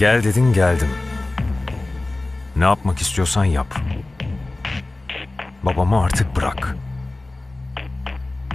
Gel dedin geldim. Ne yapmak istiyorsan yap. Babamı artık bırak.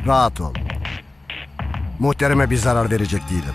Rahat ol. Muhtereme bir zarar verecek değilim.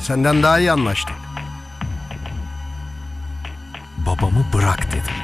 Senden daha iyi anlaştık. Babamı bırak dedim.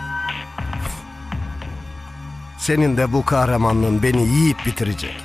Senin de bu kahramanlığın beni yiyip bitirecek.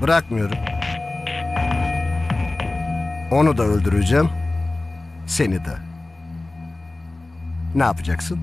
Bırakmıyorum. Onu da öldüreceğim. Seni de. Ne yapacaksın?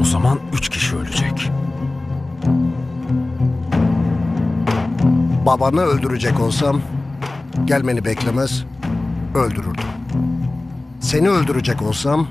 O zaman üç kişi ölecek. Babanı öldürecek olsam gelmeni beklemez, öldürürdüm. Seni öldürecek olsam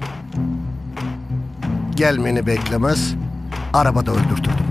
gelmeni beklemez, arabada öldürtürdüm.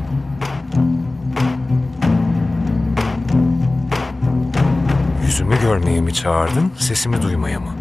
Yüzümü görmeye mi çağırdın, sesimi duymaya mı?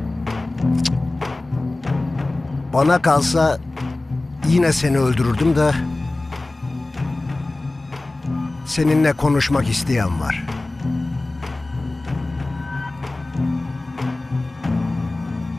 Bana kalsa yine seni öldürürdüm de seninle konuşmak isteyen var.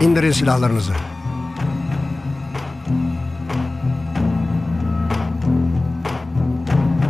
İndirin silahlarınızı.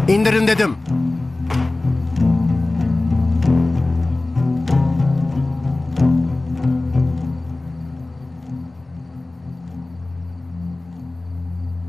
İndirin dedim.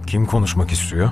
Kim konuşmak istiyor?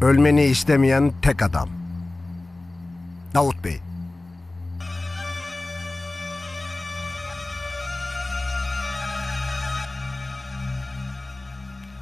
Ölmeni istemeyen tek adam. Davut Bey.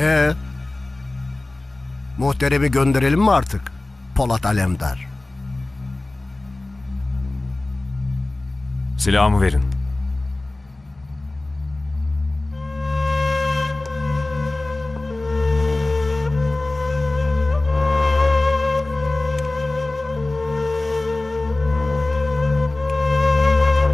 Ee, muhteremi gönderelim mi artık? Polat Alemdar. Silahımı verin.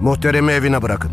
Muhteremi evine bırakın.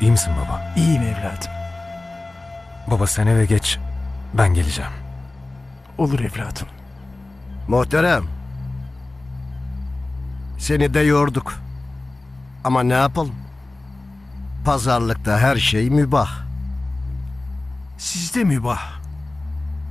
İyi misin baba? İyiyim evladım. Baba sen eve geç. Ben geleceğim. Olur evladım. Muhterem. Seni de yorduk. Ama ne yapalım? Pazarlıkta her şey mübah. Sizde mübah.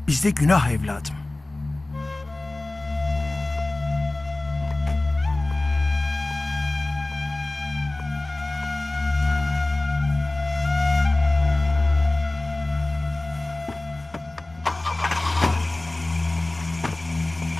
Bizde günah evladım.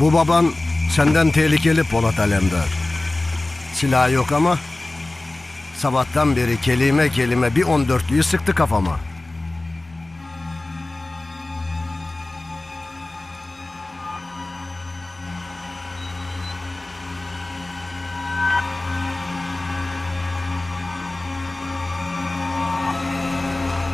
Bu baban senden tehlikeli Polat Alemdar. Silah yok ama sabahtan beri kelime kelime bir on dörtlüyü sıktı kafama.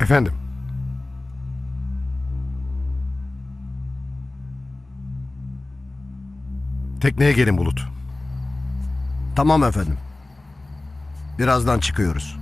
Efendim? Tekneye gelin Bulut. Tamam efendim. Birazdan çıkıyoruz.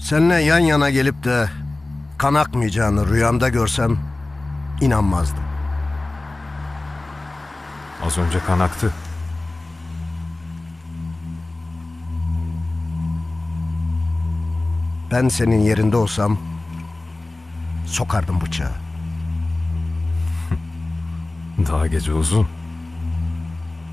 Seninle yan yana gelip de kan akmayacağını rüyamda görsem inanmazdım. Az önce kan aktı. Ben senin yerinde olsam sokardım bıçağı. Daha gece uzun.